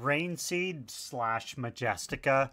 Reinxeed slash Majestica,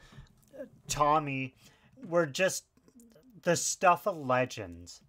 Tommy were just the stuff of legends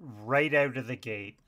right out of the gate.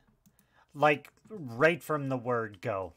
Like, right from the word go.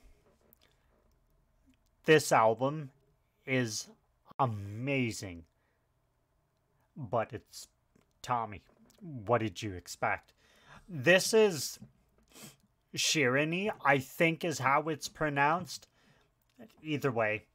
This album is amazing. But it's Tommy. What did you expect? This is Shyrheny, I think is how it's pronounced. Either way,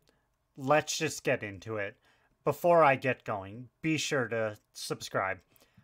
let's just get into it. Before I get going, be sure to subscribe.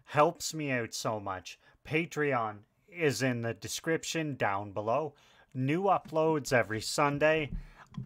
Helps me out so much. Patreon is in the description down below. New uploads every Sunday.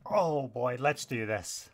Oh boy, let's do this.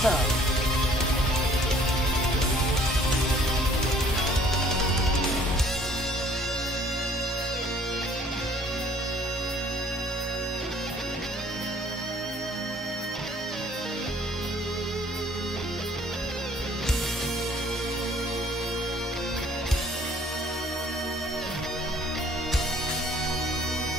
Welcome.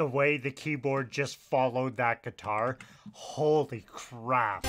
The way the keyboard just followed that guitar, holy crap.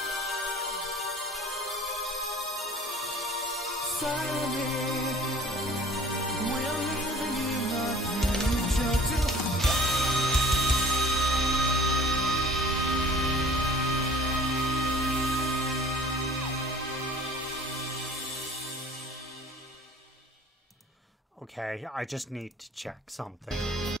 Okay, I just need to check something.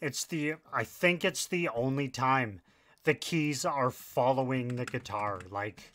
It's the, I think it's the only time the keys are following the guitar. Like,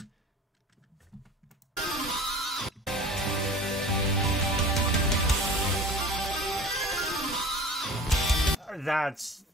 that's,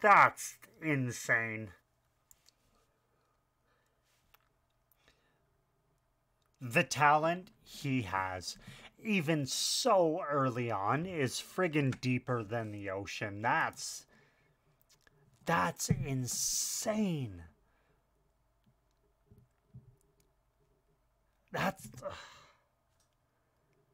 that's insane. The talent he has even so early on, is friggin' deeper than the ocean. That's. That's insane. That's.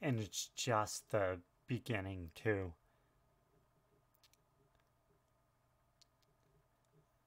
And it's just the beginning, too.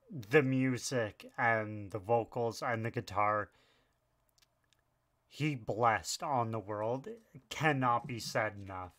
The music and the vocals and the guitar he blessed on the world cannot be said enough.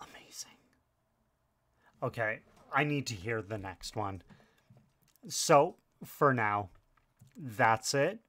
Amazing. Okay, I need to hear the next one. So, for now, that's it.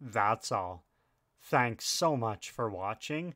That's all. Thanks so much for watching.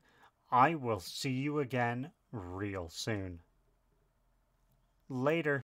I will see you again real soon. Later.